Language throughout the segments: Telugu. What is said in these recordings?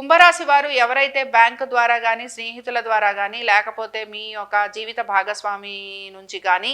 కుంభరాశి వారు ఎవరైతే బ్యాంకు ద్వారా కానీ స్నేహితుల ద్వారా కానీ లేకపోతే మీ యొక్క జీవిత భాగస్వామి నుంచి కానీ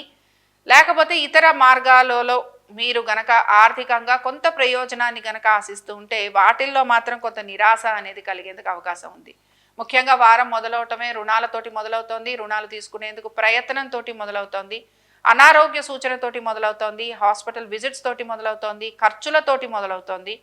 లేకపోతే ఇతర మార్గాలలో మీరు గనక ఆర్థికంగా కొంత ప్రయోజనాన్ని గనక ఆశిస్తూ ఉంటే వాటిల్లో మాత్రం కొంత నిరాశ అనేది కలిగేందుకు అవకాశం ఉంది. ముఖ్యంగా వారం మొదలవటమే రుణాలతోటి మొదలవుతోంది. రుణాలు తీసుకునేందుకు ప్రయత్నంతో మొదలవుతోంది. అనారోగ్య సూచనతోటి మొదలవుతోంది. హాస్పిటల్ విజిట్స్ తోటి మొదలవుతోంది. ఖర్చులతోటి మొదలవుతోంది.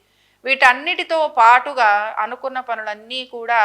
వీటన్నిటితో పాటుగా అనుకున్న పనులన్నీ కూడా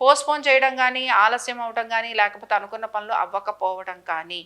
పోస్ట్పోన్ చేయడం కానీ ఆలస్యం అవడం కానీ లేకపోతే అనుకున్న పనులు అవ్వకపోవడం కానీ.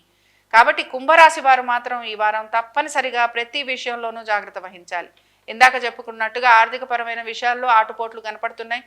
కాబట్టి కుంభరాశి వారు మాత్రం ఈ వారం తప్పనిసరిగా ప్రతి విషయంలోనూ జాగ్రత్త వహించాలి. ఇందాక చెప్పుకున్నట్టుగా ఆర్థికపరమైన విషయాల్లో ఆటుపోట్లు కనపడుతున్నాయి.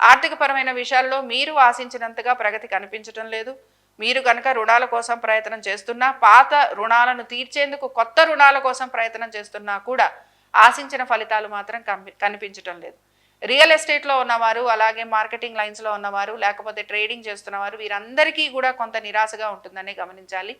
ఆర్థికపరమైన విషయాల్లో మీరు ఆశించినంతగా ప్రగతి కనిపించడం లేదు. మీరు కనుక రుణాల కోసం ప్రయత్నం చేస్తున్నా పాత రుణాలను తీర్చేందుకు కొత్త రుణాల కోసం ప్రయత్నం చేస్తున్నా కూడా ఆశించిన ఫలితాలు మాత్రం కనిపించటం లేదు. రియల్ ఎస్టేట్లో ఉన్నవారు అలాగే మార్కెటింగ్ లైన్స్లో ఉన్నవారు లేకపోతే ట్రేడింగ్ చేస్తున్నవారు వీరందరికీ కూడా కొంత నిరాశగా ఉంటుందని గమనించాలి.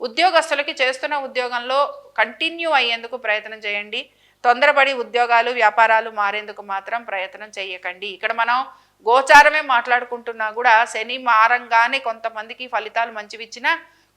ఉద్యోగస్తులకి చేస్తున్న ఉద్యోగంలో కంటిన్యూ అయ్యేందుకు ప్రయత్నం చేయండి. తొందరపడి ఉద్యోగాలు వ్యాపారాలు మారేందుకు మాత్రం ప్రయత్నం చేయకండి ఇక్కడ మనం గోచారమే మాట్లాడుకుంటున్నా కూడా శని మారంగానే కొంతమందికి ఫలితాలు మంచివిచ్చినా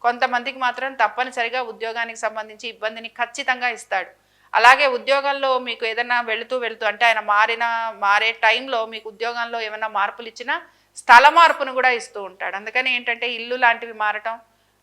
కొంతమందికి మాత్రం తప్పనిసరిగా ఉద్యోగానికి సంబంధించి ఇబ్బందిని ఖచ్చితంగా ఇస్తాడు. అలాగే ఉద్యోగంలో మీకు ఏదైనా వెళుతూ వెళుతూ అంటే ఆయన మారిన మారే టైంలో మీకు ఉద్యోగంలో ఏమైనా మార్పులు ఇచ్చినా స్థల మార్పును కూడా ఇస్తూ ఉంటాడు. అందుకని ఏంటంటే ఇల్లు లాంటివి మారటం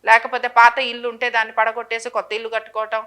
లేకపోతే పాత ఇల్లు ఉంటే దాన్ని పడగొట్టేసి కొత్త ఇల్లు కట్టుకోవటం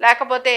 లేకపోతే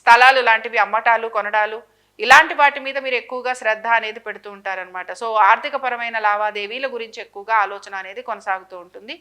స్థలాలు లాంటివి అమ్మటాలు కొనడాలు ఇలాంటి వాటి మీద మీరు ఎక్కువగా శ్రద్ధ అనేది పెడుతూ ఉంటారనమాట సో ఆర్థికపరమైన లావాదేవీల గురించి ఎక్కువగా ఆలోచన అనేది కొనసాగుతూ ఉంటుంది.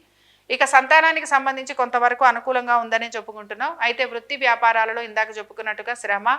ఇక సంతానానికి సంబంధించి కొంతవరకు అనుకూలంగా ఉందని చెప్పుకుంటున్నాం. అయితే వృత్తి వ్యాపారాలలో ఇందాక చెప్పుకున్నట్టుగా శ్రమ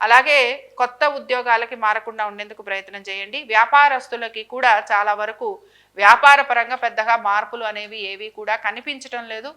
అలాగే కొత్త ఉద్యోగాలకి మారకుండా ఉండేందుకు ప్రయత్నం చేయండి. వ్యాపారస్తులకి కూడా చాలా వరకు వ్యాపార పరంగా పెద్దగా మార్పులు అనేవి ఏవి కూడా కనిపించటం లేదు.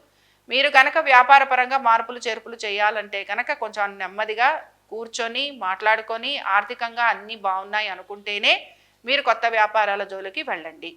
మీరు కనుక వ్యాపార పరంగా మార్పులు చేర్పులు చేయాలంటే కనుక కొంచెం నెమ్మదిగా కూర్చొని మాట్లాడుకొని ఆర్థికంగా అన్నీ బాగున్నాయి అనుకుంటేనే మీరు కొత్త వ్యాపారాల జోలికి వెళ్ళండి.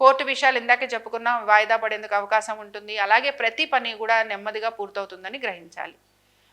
కోర్టు విషయాలు ఇందాకే చెప్పుకున్నాం వాయిదా పడేందుకు అవకాశం ఉంటుంది. అలాగే ప్రతి పని కూడా నెమ్మదిగా పూర్తవుతుందని గ్రహించాలి.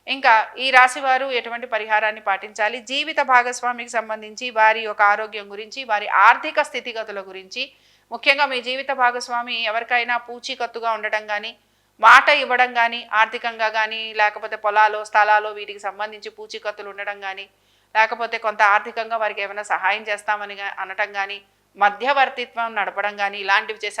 ఇంకా ఈ రాశి వారు ఎటువంటి పరిహారాన్ని పాటించాలి? జీవిత భాగస్వామికి సంబంధించి వారి యొక్క ఆరోగ్యం గురించి వారి ఆర్థిక స్థితిగతుల గురించి ముఖ్యంగా మీ జీవిత భాగస్వామి ఎవరికైనా పూచీకత్తుగా ఉండటం కానీ మాట ఇవ్వడం కానీ ఆర్థికంగా కానీ లేకపోతే పొలాలు స్థలాలు వీటికి సంబంధించి పూచీకత్తులు ఉండడం కానీ లేకపోతే కొంత ఆర్థికంగా వారికి ఏమైనా సహాయం చేస్తామని అనటం కానీ మధ్యవర్తిత్వం నడపడం కానీ ఇలాంటివి చేసే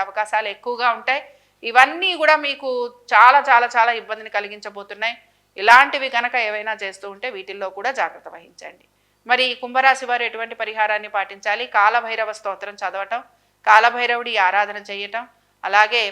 అవకాశాలు ఎక్కువగా ఉంటాయి. ఇవన్నీ కూడా మీకు చాలా చాలా చాలా ఇబ్బందిని కలిగించబోతున్నాయి. ఇలాంటివి కనుక ఏవైనా చేస్తూ ఉంటే వీటిల్లో కూడా జాగ్రత్త వహించండి. మరి కుంభరాశి వారు ఎటువంటి పరిహారాన్ని పాటించాలి? కాలభైరవ స్తోత్రం చదవటం కాలభైరవుడి ఆరాధన చేయటం అలాగే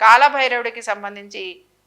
కాలభైరవుడికి సంబంధించి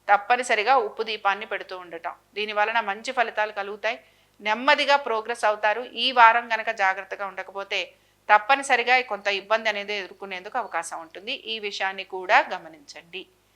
తప్పనిసరిగా ఉప్పు దీపాన్ని పెడుతూ ఉండటం. దీని వలన మంచి ఫలితాలు కలుగుతాయి. నెమ్మదిగా ప్రోగ్రెస్ అవుతారు. ఈ వారం కనుక జాగ్రత్తగా ఉండకపోతే తప్పనిసరిగా కొంత ఇబ్బంది అనేది ఎదుర్కొనేందుకు అవకాశం ఉంటుంది. ఈ విషయాన్ని కూడా గమనించండి.